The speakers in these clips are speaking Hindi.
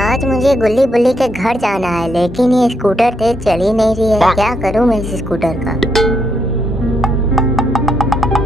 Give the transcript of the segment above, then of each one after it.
आज मुझे गुल्ली बुल्ली के घर जाना है, लेकिन ये स्कूटर तेज चल ही नहीं रही है। क्या करूँ मैं इस स्कूटर का?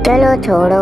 चलो छोड़ो,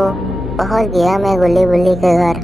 पहुँच गया मैं गुल्ली बुल्ली के घर।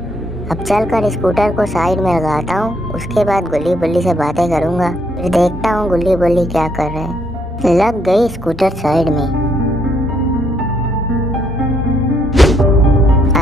अब चलकर स्कूटर को साइड में लगाता हूँ, उसके बाद गुल्ली बुल्ली से बातें करूँगा, फिर देखता हूँ गुल्ली बुल्ली क्या कर रहे हैं। लग गई स्कूटर साइड में।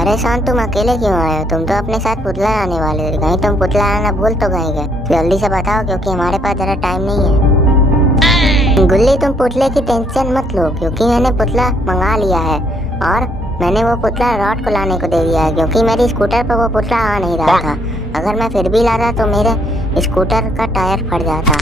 अरे शांत तुम अकेले क्यों आए हो? तुम तो अपने साथ पुतला आने वाले थे कहीं तुम पुतला आना भूल तो गए गए जल्दी से बताओ क्योंकि हमारे पास जरा टाइम नहीं है। गुल्ली, तुम पुतले की टेंशन मत लो, क्योंकि मैंने पुतला मंगा लिया है। और मैंने वो पुतला रॉड को लाने को दे दिया है, क्योंकि मेरी स्कूटर पर वो पुतला आ नहीं रहा था। अगर मैं फिर भी लाता तो मेरे स्कूटर का टायर फट जाता।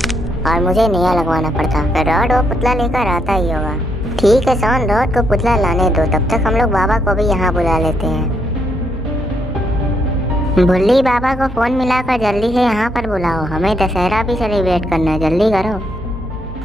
और मुझे नया लगवाना पड़ता। रॉड वो पुतला लेकर आता ही होगा। ठीक है सोन रॉड को पुतला लाने दो। तब तक हम लोग बाबा को भी यहाँ बुला लेते हैं। बुल्ली बाबा को फ़ोन मिलाकर जल्दी से यहाँ पर बुलाओ। हमें दशहरा भी सेलिब्रेट करना है। जल्दी करो।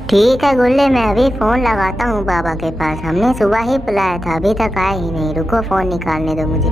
ठीक है गुल्ले, मैं अभी फ़ोन लगाता हूँ बाबा के पास। हमने सुबह ही बुलाया था। अभी तक आया ही नहीं। रुको, फ़ोन निकालने दो मुझे।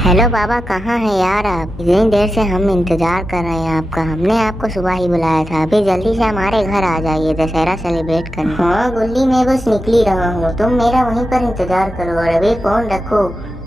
हेलो बाबा कहाँ हैं यार आप? इतनी देर से हम इंतज़ार कर रहे हैं आपका। हमने आपको सुबह ही बुलाया था। अभी जल्दी से हमारे घर आ जाइए, दशहरा सेलिब्रेट करने। हाँ गुल्ली मैं बस निकली रहा हूँ। तुम मेरा वहीं पर इंतज़ार करो और अभी फ़ोन रखो।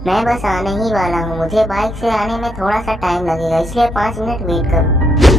मैं बस आने ही वाला हूँ। मुझे बाइक से आने में थोड़ा सा टाइम लगेगा, इसलिए पाँच मिनट वेट करो।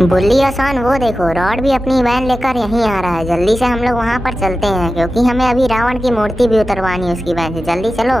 बुल्ली आसान वो देखो, रॉड भी अपनी वैन लेकर यहीं आ रहा है। जल्दी से हम लोग वहाँ पर चलते हैं, क्योंकि हमें अभी रावण की मूर्ति भी उतरवानी है उसकी वैन से। जल्दी चलो,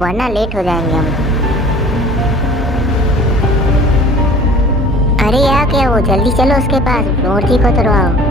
वरना लेट हो जाएँगे हम। अरे यार क्या वो जल्दी चलो उसके पास, मूर्ति को उतरवाओ।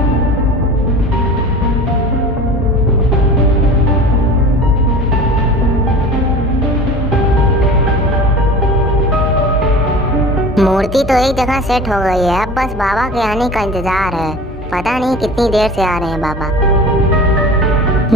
मूर्ति तो एक जगह सेट हो गई है, अब बस बाबा के आने का इंतज़ार है। पता नहीं कितनी देर से आ रहे हैं बाबा।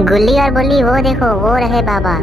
गुल्ली और बुल्ली, वो देखो, वो रहे बाबा।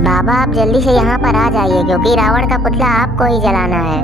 बाबा, आप जल्दी से यहाँ पर आ जाइए, क्योंकि रावण का पुतला आपको ही जलाना है।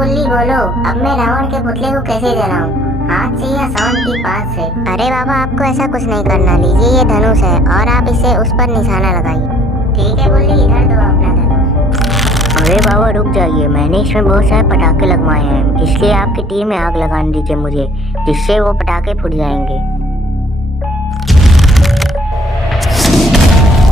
बुल्ली बोलो अब मैं रावण के पुतले को कैसे जलाऊं? हाथ से या सांड की पास से? अरे बाबा आपको ऐसा कुछ नहीं करना। लीजिए ये धनुष है और आप इसे उस पर निशाना लगाइए। ठीक है बुल्ली इधर दो अपना धनुष। अरे बाबा रुक जाइए। मैंने इसमें बहुत सारे पटाखे लगवाए हैं। इसलिए आपकी टीम में आग लगा दीजिए मुझे जिससे वो पटाखे फूट जाएँगे।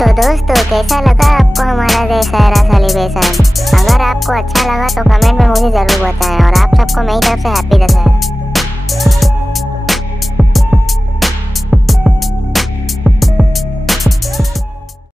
तो दोस्तों, कैसा लगा आपको हमारा दशहरा सेलिब्रेशन अगर आपको अच्छा लगा तो कमेंट में मुझे ज़रूर बताएँ और आप सबको मेरी तरफ़ से हैप्पी दशहरा।